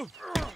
Ugh!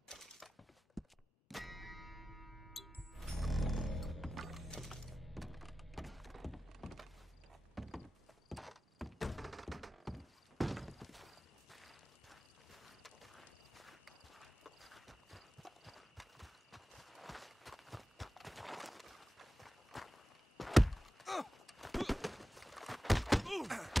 Move!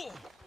Oh!